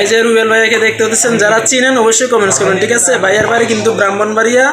এই যে রুবেল ভাইয়াকে দেখতে হতেছেন যারা চিনেন অবশ্যই কমেন্টস করবেন ঠিক আছে? ভাইয়ার বাড়ি কিন্তু ব্রাহ্মণবাড়িয়া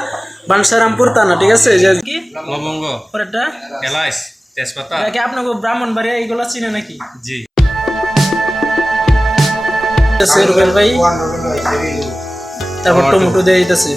বানসারামপুর থানা ঠিক আছে? যে কি? লবঙ্গ। পরেরটা? এলাচ তেজপাতা। দেখে আপনাকে ব্রাহ্মণবাড়িয়া এইগুলো চিনে নাকি? জি। রুবেল ভাই। তারপর টমেটো দিয়ে দিতেছে।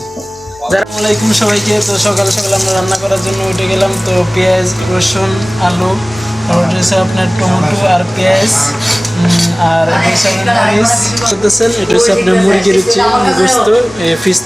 যারা আলাইকুম সবাইকে। তো সকালে সকালে আমরা রান্না করার জন্য উঠে গেলাম। তো পেঁয়াজ রসুন আলু আপনার টমেটো আর আর মুরগির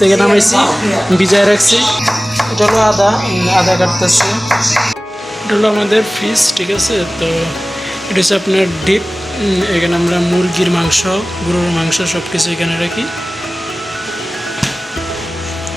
থেকে রাখছি এটা হলো আদা আদা এটা হলো আমাদের ঠিক আছে তো এটা হচ্ছে আপনার ডিপ এখানে আমরা মুরগির মাংস গরুর মাংস সব কিছু এখানে রাখি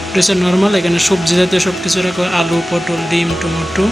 এটা হচ্ছে নর্মাল এখানে সবজি জাতীয় সব কিছু রাখো আলু পটল ডিম টমেটো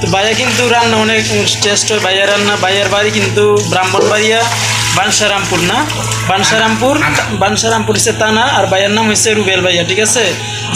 তো ভাইয়া কিন্তু রান্না অনেক টেস্ট হয় ভাইয়া রান্না, ভাইয়ার বাড়ি কিন্তু ব্রাহ্মণবাড়িয়া, বানসারামপুর না? বানসারামপুর বানসারামপুর হচ্ছে তানা আর ভাইয়ার নাম হচ্ছে রুবেল ভাইয়া, ঠিক আছে?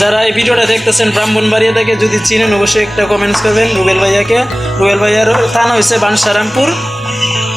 যারা এই ভিডিওটা দেখতেছেন ব্রাহ্মণবাড়িয়া থেকে যদি চিনেন, অবশ্যই একটা কমেন্টস করবেন রুবেল ভাইয়াকে। রুবেল ভাইয়ার থানা হচ্ছে বানসারামপুর।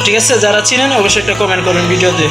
ঠিক আছে যারা চিনেন অবশ্যই একটা কমেন্ট করবেন ভিডিওতে।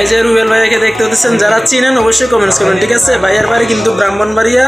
এই যে রুবেল ভাইয়াকে দেখতে হতেছেন যারা চিনেন অবশ্যই কমেন্টস করবেন ঠিক আছে? ভাইয়ার বাড়ি কিন্তু ব্রাহ্মণবাড়িয়া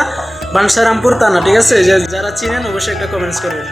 বানসারামপুর থানা ঠিক আছে? যে যারা চিনেন অবশ্যই একটা কমেন্টস করবেন।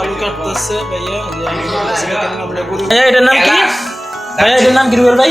আলু কাটতেছে ভাইয়া যে আলু কাটতেছে, এখানে আমরা গরু- ভাইয়া এটার নাম কি? ভাইয়া এটার নাম কি রুবেল ভাই?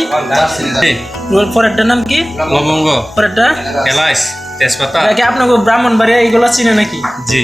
রুবেল পরেরটার নাম কি? লবঙ্গ। পরেরটা? এলাচ তেজপাতা। দেখে আপনাকে ব্রাহ্মণবাড়িয়া এইগুলো চিনে নাকি? জি।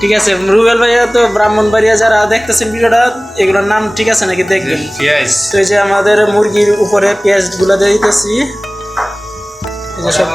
ঠিক আছে রুবেল ভাইয়া তো ব্রাহ্মণবাড়িয়া যারা দেখতেছেন ভিডিওটা এগুলোর নাম ঠিক আছে নাকি দেখবেন? পেঁয়াজ। তো এই যে আমাদের মুরগির উপরে পেঁয়াজগুলা দিয়ে দিতেছি। এই যে সব।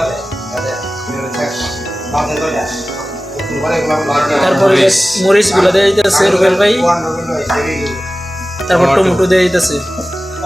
তারপরে মরিচ। গুলা দিয়ে দিতেছে রুবেল ভাই। তারপর টমেটো দিয়ে দিতেছে।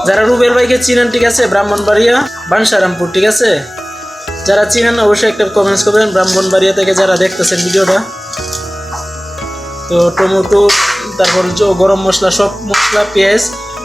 যারা রুবেল ভাইকে চিনেন ঠিক আছে? ব্রাহ্মণবাড়িয়া বানসারামপুর ঠিক আছে? যারা চিনেন অবশ্যই একটা কমেন্টস করবেন। ব্রাহ্মণবাড়িয়া থেকে যারা দেখতেছেন ভিডিওটা। তো টমেটো তারপর গরম মশলা সব মশলা পেঁয়াজ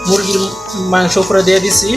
মুরগির মাংস উপরে দিয়ে দিছি।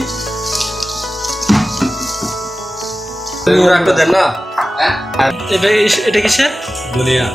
এটা এটা কিসের দুনিয়া।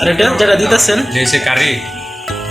আর এটা যেটা দিতেছেন? কারি।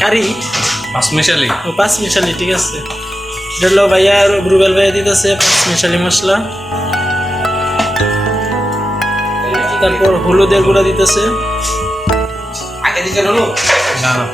কারি পাঁচ মিশালি। ও পাঁচ মিশালি ঠিক আছে। এটা ভাইয়া আর রুবেল ভাইয়া দিতেছে পাঁচ মিশালি মশলা। তারপর হলুদের গুঁড়া দিতেছে। না না।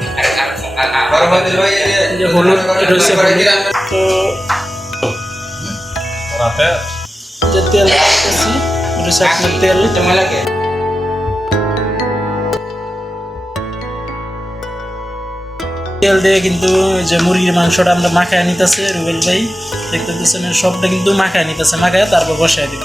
এই যে হলুদ এটা হচ্ছে তো রাতে? যে তেল দিতেছি এটা হচ্ছে আপনার তেল। তেল দিয়ে কিন্তু যে মুরগির মাংসটা আমরা মাখায় নিতেছে, রুবেল ভাই। দেখতে পাচ্ছেন সবটা কিন্তু মাখায় নিতেছে, মাখায় তারপর বসায় দিব।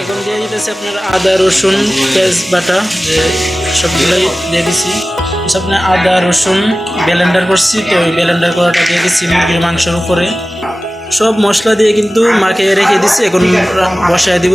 এখন দিয়ে দিতেছে আপনার আদা, রসুন পেঁয়াজ বাটা যে সবগুলাই দিয়ে দিছি। সব আপনার আদা, রসুন ব্লেন্ডার করছি, তো ওই ব্লেন্ডার করাটা দিয়ে দিচ্ছি মুরগির মাংসের উপরে। সব মশলা দিয়ে কিন্তু মাখিয়ে রেখে দিচ্ছি এখন বসায় দিব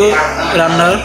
রান্নার।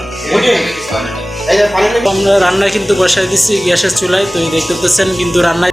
আমরা রান্না কিন্তু বসায় দিচ্ছি গ্যাসের চুলায়, তো দেখতে পাচ্ছেন কিন্তু রান্না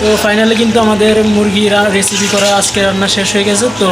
তো ফাইনালি কিন্তু আমাদের মুরগি রেসিপি করা আজকে রান্না শেষ হয়ে গেছে, তো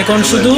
এখন শুধু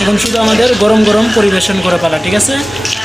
এখন শুধু আমাদের গরম গরম পরিবেশন করে পালা ঠিক আছে?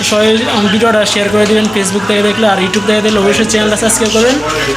সবাই ভিডিওটা শেয়ার করে দেবেন ফেসবুক থেকে দেখলে আর ইউটিউব থেকে দেখলে অবশ্যই চ্যানেলটা সাবস্ক্রাইব করবেন।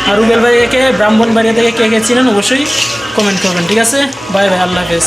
আর রুবেল ব্রাহ্মণ বাড়িয়া থেকে কে কে ছিলেন অবশ্যই কমেন্ট করবেন, ঠিক আছে? বাই বাই আল্লাহ হাফেজ।